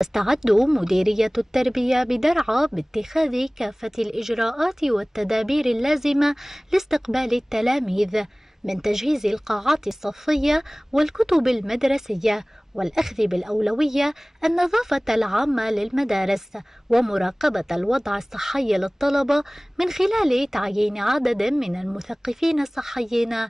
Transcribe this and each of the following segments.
استعد مديرية التربية بدرعا باتخاذ كافة الإجراءات والتدابير اللازمة لاستقبال التلاميذ من تجهيز القاعات الصفية والكتب المدرسية والأخذ بالأولوية النظافة العامة للمدارس ومراقبة الوضع الصحي للطلبة من خلال تعيين عدد من المثقفين الصحيين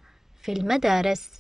في المدارس.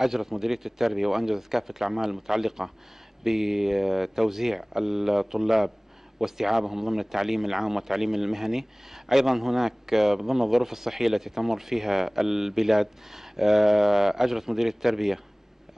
أجرت مديرية التربية وأنجزت كافة الأعمال المتعلقة بتوزيع الطلاب واستيعابهم ضمن التعليم العام والتعليم المهني. أيضا هناك ضمن الظروف الصحية التي تمر فيها البلاد أجرت مديرية التربية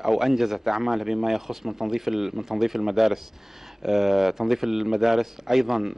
أو أنجزت أعمالها بما يخص من تنظيف من تنظيف المدارس تنظيف المدارس. أيضا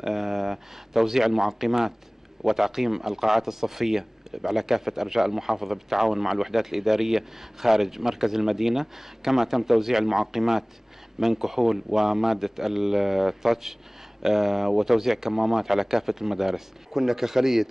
توزيع المعقمات وتعقيم القاعات الصفية على كافة أرجاء المحافظة بالتعاون مع الوحدات الإدارية خارج مركز المدينة. كما تم توزيع المعقمات من كحول ومادة التاتش وتوزيع كمامات على كافة المدارس. كنا كخلية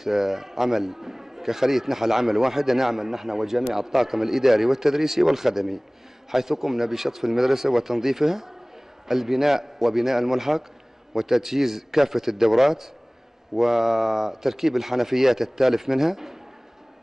عمل كخلية نحل عمل واحدة نعمل نحن وجميع الطاقم الإداري والتدريسي والخدمي حيث قمنا بشطف المدرسة وتنظيفها البناء وبناء الملحق وتجهيز كافة الدورات وتركيب الحنفيات التالف منها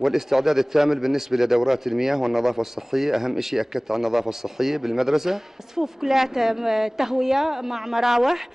والاستعداد التام بالنسبة لدورات المياه والنظافة الصحية. أهم شيء أكدت على النظافة الصحية بالمدرسة. صفوف كلها تهوية مع مراوح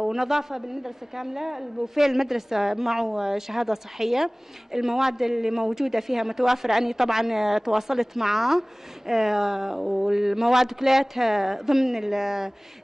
ونظافة بالمدرسة كاملة. البوفيه المدرسة معه شهادة صحية. المواد اللي موجودة فيها متوافرة أني طبعا تواصلت معه والمواد كلها ضمن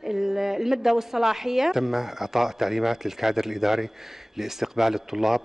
المدة والصلاحية. تم إعطاء تعليمات للكادر الإداري لاستقبال الطلاب.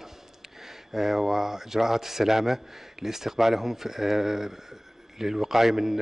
وإجراءات السلامة لاستقبالهم للوقاية من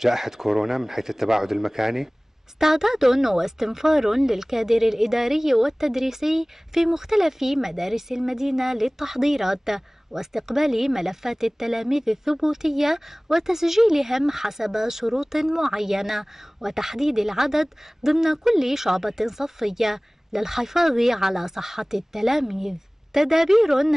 جائحة كورونا من حيث التباعد المكاني. استعداد واستنفار للكادر الإداري والتدريسي في مختلف مدارس المدينة للتحضيرات واستقبال ملفات التلاميذ الثبوتية وتسجيلهم حسب شروط معينة وتحديد العدد ضمن كل شعبة صفية للحفاظ على صحة التلاميذ. تدابير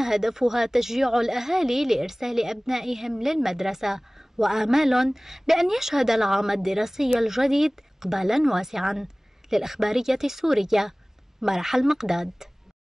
هدفها تشجيع الأهالي لإرسال أبنائهم للمدرسة وآمال بأن يشهد العام الدراسي الجديد إقبالا واسعا. للإخبارية السورية مرح المقداد.